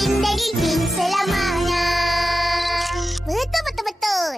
Jin selamanya. Betul, betul, betul.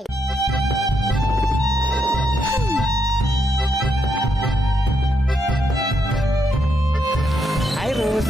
Hai Ros.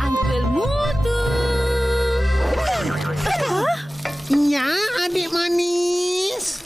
Uncle Mutu. Ya, adik manis.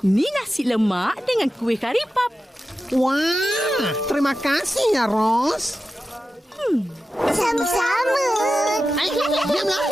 Ni nasi lemak dengan kuih kari pap. Wah, terima kasih ya, Ros. Sama-sama. Eh, diamlah.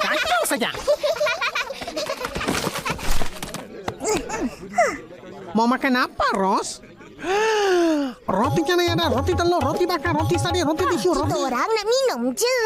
Kacau saja. Mau makan apa, Ros? Roti canai ada, roti telur, roti bakar, roti sari, roti tisu, Kita roti... orang nak minum je.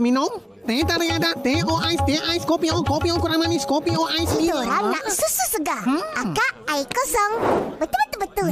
Minum? Teh tarik ada, teh o ais, teh ais, kopi o, kopi o kurang manis, kopi o ais. Kita orang nak susu segar. Akak air kosong. Betul, betul, betul.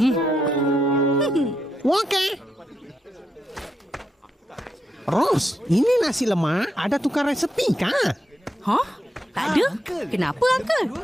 Okey. Ros, ini nasi lemak ada tukar resepi kah? Hah? Tak ada? Kenapa, Uncle?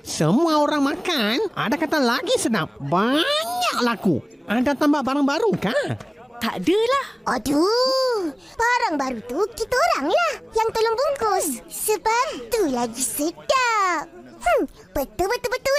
Semua orang makan, ada kata lagi sedap. Banyak laku. Ada tambah barang baru kah? Tak adalah. Aduh, barang baru tu kita orang lah yang tolong bungkus. Sebab tu lagi sedap. Hmm, betul, betul, betul.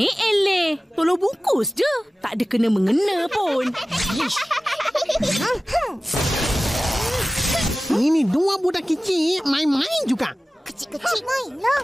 Eh, eleh. Tolong bungkus je. Tak ada kena-mengena pun. Ini dua budak kecil main-main juga. Kecil-kecil main lah.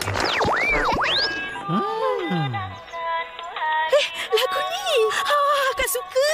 Eh, lagu ni. Ha, Kak suka.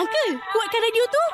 Uncle, kuatkan radio tu.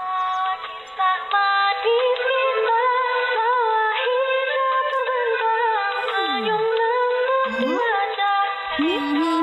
Oh,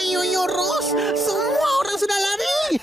Ayo, yo, Ros. Semua orang sudah lari.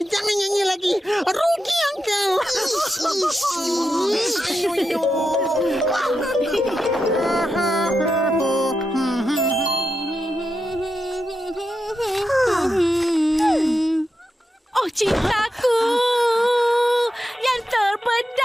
Jangan nyanyi lagi. Rugi, Uncle. Ayo, yo. Oh, cintaku yang terpendam.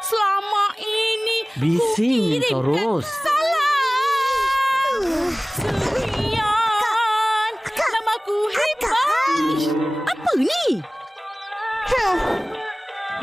Selama ini Bising Ros.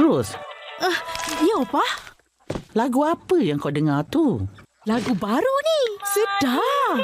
Ros, Uh, ya, Pak. lagu apa yang kau dengar tu? Lagu baru ni. Sedap.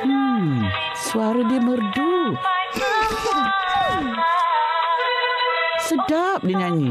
Hmm, suara dia merdu. Sedap dia nyanyi.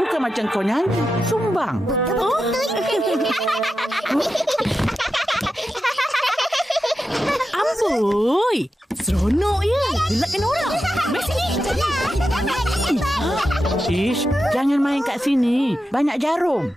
Bukan macam kau nyanyi, sumbang. Betul, betul, betul. Amboi. Seronok ya. Gelakkan orang. Mari sini. Ish, jangan main kat sini. Banyak jarum.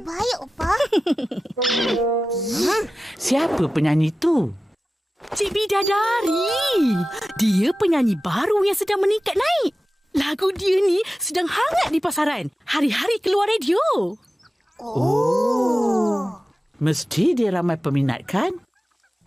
Baik, Opa. Siapa penyanyi tu? Cik Bidadari. Dia penyanyi baru yang sedang meningkat naik. Lagu dia ni sedang hangat di pasaran. Hari-hari keluar radio. Mesti dia ramai peminat kan?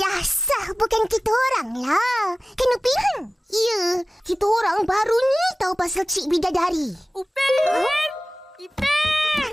Dasar bukan kita orang lah. Kena pilihan. Ya, kita orang baru ni tahu pasal Cik Bidadari. Upin! Ipin!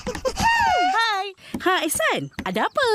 Hai. Ha, Ihsan. Ada apa?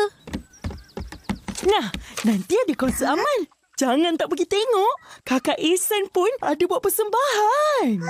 Nah, nanti ada konsert Amal. Jangan tak pergi tengok. Kakak Ihsan pun ada buat persembahan.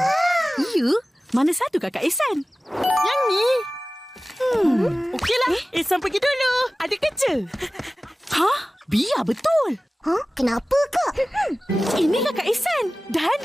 Ya? Mana satu kakak Ihsan? Yang ni. Hmm, okeylah. Eh? Ihsan pergi dulu. Ada kerja. Ha? Biar betul. Huh? Kenapa, Kak? Ini kakak Ihsan. Dan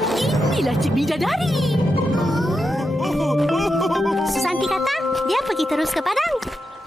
inilah Cik Bidadari. Susanti kata dia pergi terus ke Padang.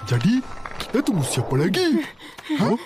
Jadi, kita tunggu siapa lagi? Huh?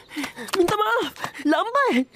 Minta maaf. Lambat.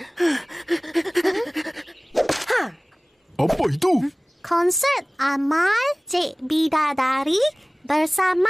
Apa itu? Konsert Amal Cik Bidadari bersama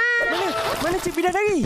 Mana Cik Bidadari?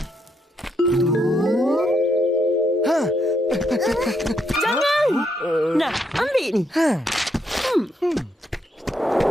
Ha. Jangan. Nah, ambil ni. Ha.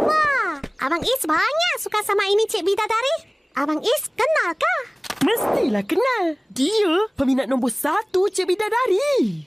Wah, Abang Is banyak suka sama ini Cik Bidadari. Abang Is kenal kah? Mestilah kenal. Dia peminat nombor satu Cik Bidadari.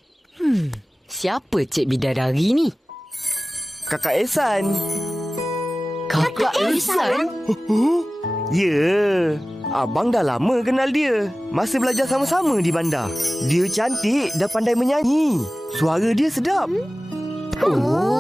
Siapa Cik Bidadari ni? Kakak Ehsan. Kakak Ihsan? Ya, abang dah lama kenal dia. Masa belajar sama-sama di bandar. Dia cantik dan pandai menyanyi. Suara dia sedap. Oh.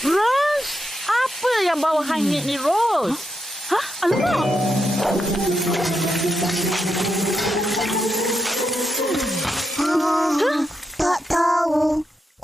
Rose, apa yang bau hanyut ni, Rose? Hah? Alamak!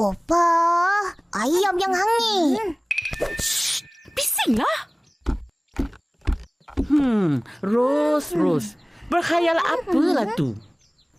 Opa, ayam yang hangit. Bisinglah! Hmm, Rose, Rose. Berkhayal apalah tu?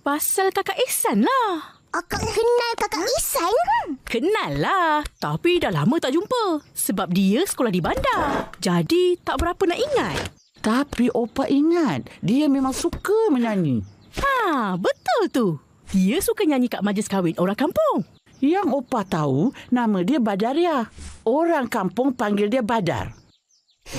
Pasal kakak Ihsan lah. Akak kenal kakak Isan? Kenal lah. Tapi dah lama tak jumpa. Sebab dia sekolah di bandar. Jadi tak berapa nak ingat. Tapi Opa ingat, dia memang suka menyanyi. Ha, betul tu. Dia suka nyanyi kat majlis kahwin orang kampung. Yang Opa tahu, nama dia Badaria. Orang kampung panggil dia Badar.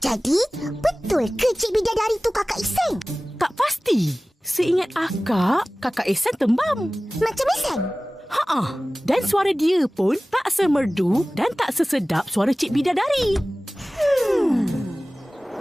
Jadi, betul ke Cik Bidadari tu kakak Isan? Tak pasti. Seingat akak, kakak Ihsan tembam. Macam Isan? Ha Dan suara dia pun tak semerdu dan tak sesedap suara Cik Bidadari.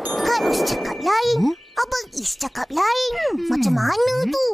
Harus cakap lain. Abang Is cakap lain. Macam mana tu?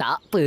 Tak apa.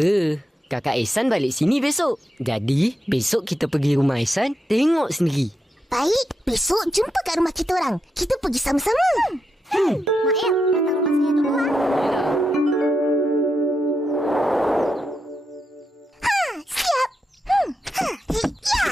Kakak Ihsan balik sini besok. Jadi, besok kita pergi rumah Ihsan, tengok sendiri. Baik, besok jumpa kat rumah kita orang. Kita pergi sama-sama. Hmm. Mak Em, datang rumah saya dulu ah. Ha, siap. Hmm. Ha, ya.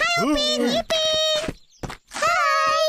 Hai, Upin, Ipin. Hai.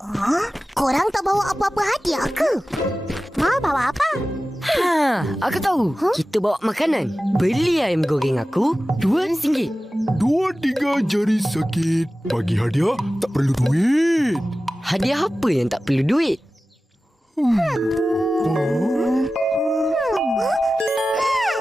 Ah, korang tak bawa apa-apa hadiah ke? Mau bawa apa? Ha, aku tahu. Kita bawa makanan. Beli ayam goreng aku, dua singgit. Dua tiga jari sakit. Bagi hadiah tak perlu duit. Hadiah apa yang tak perlu duit?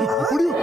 Apa dia?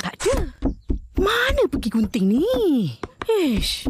Tak ada. Mana pergi gunting ni? Ish.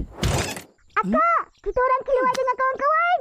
Akak, kita orang keluar dengan kawan-kawan.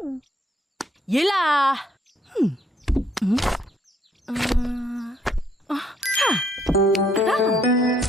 Yelah. Hmm. Hmm. Uh. Ah. Ha. Ah.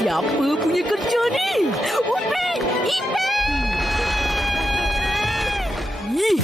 Siapa punya kerja ni? Upin! Ipin! Ih,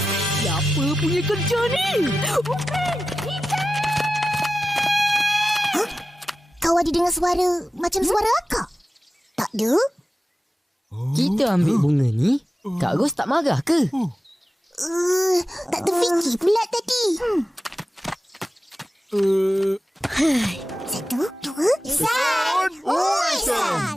siapa punya kerja ni? Upin! Kau ada dengar suara macam suara akak? Tak ada? Kita ambil bunga ni. Kak Ros tak marah ke? Uh, tak terfikir pula tadi. Hmm. Uh,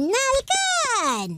Korang tak kenal kan?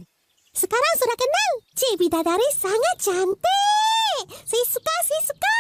Sekarang sudah kenal. Cik Bidadari sangat cantik. Saya suka, saya suka.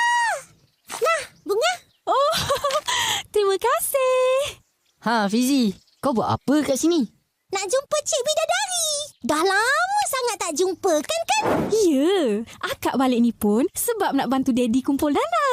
Nah, bunga. Oh, terima kasih. Ha, Fizi. Kau buat apa kat sini? Nak jumpa Cik Bidadari. Dah lama sangat tak jumpa kan kan? Ya, akak balik ni pun sebab nak bantu Daddy kumpul dana.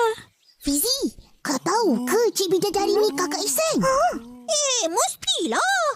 Fizi, kau tahu ke Cik Bidadari ni kakak Ihsan? Eh, mestilah.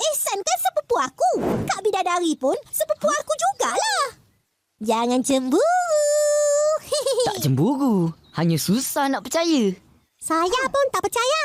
Ihsan kan sepupu aku. Kak Bidadari pun sepupu aku jugalah. Jangan cemburu. Tak cemburu. Hanya susah nak percaya. Saya pun tak percaya.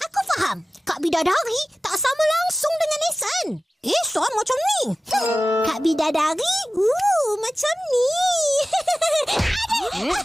Aku faham. Kak Bidadari tak sama langsung dengan Ihsan. Ihsan macam ni. Hmm. Kak Bidadari, uh, macam ni. Aduh. Eh,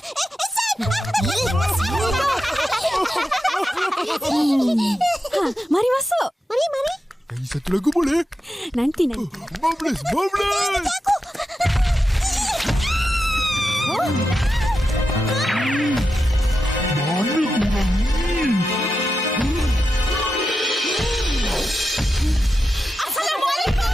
Ihsan. Nyanyi satu lagu boleh? Nanti, nanti. 15, 15!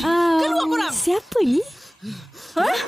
Keluar korang. Siapa ni? Hah?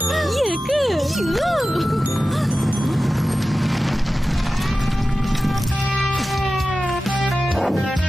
Ya ke? Ya.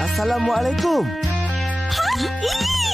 Assalamualaikum.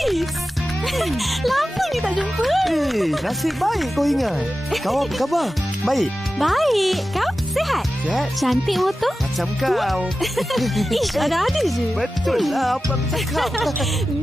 Is! Lama ni tak jumpa. Eh, nasib baik kau ingat. Kau apa khabar? Baik. Baik. Kau sihat? Sihat? Cantik motor? Macam kau. Ish, ada-ada je. Betul lah apa cakap.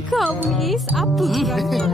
Kau Is, apa kurangnya?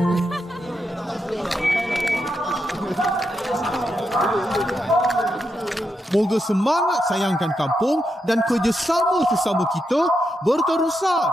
Moga semangat sayangkan kampung dan kerjasama sesama kita berterusan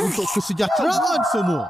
untuk kesejahteraan semua.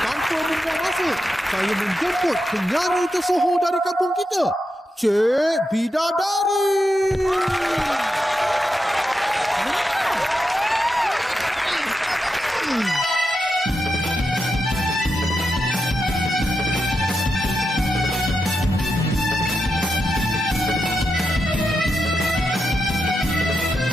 Tanpa membuang masa, saya menjemput penyanyi tersohor dari kampung kita, Cik Bidadari.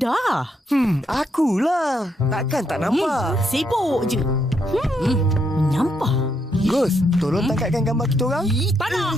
dah. Hmm, akulah. Takkan tak nampak. Hmm, sibuk je. Hmm, menyampah. Ros, tolong tangkapkan gambar kita orang. Ih, tak nak.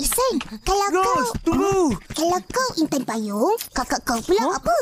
Isan, kalau kau... Ros, tunggu. Kalau kau intan payung, kakak kau pula apa?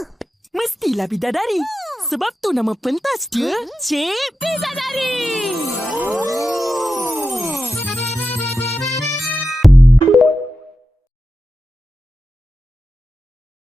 Mestilah bidadari. Sebab tu nama pentas dia Cik Bidadari.